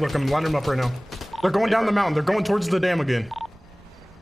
Look, I'm lining them up right now. They're going down the mountain. They're going towards the dam again.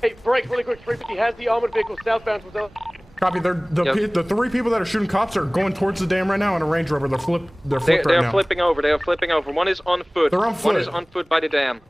Hey, break really quick. 350 has the armored vehicle southbound with us. Copy. They're the Yep. the three people that are shooting cops are going towards the dam right now in a Range Rover. They're flip. They're flipped they right are now. flipping over. They are flipping over. One is on foot. They're on foot. One is on foot by the dam.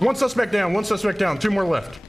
One suspect down. One suspect down. Two more left.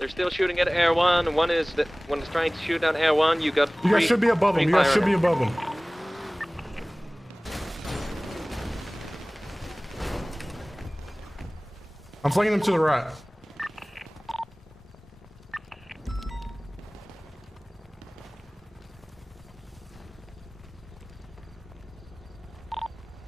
They're still shooting at Air One. One is the, one is trying to shoot down Air One. You got. You guys should be above them. You guys should be it. above them. I'm flinging them to the right.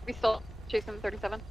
We still chasing 37.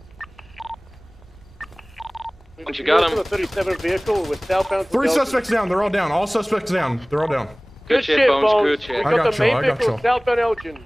Once you got him. a 37 vehicle with southbound. Three Delta. suspects down. They're all down. All suspects down. They're all down. Good shit, Bones. Good shit. I got got the you, main I got vehicle you. southbound Elgin.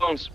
Bones.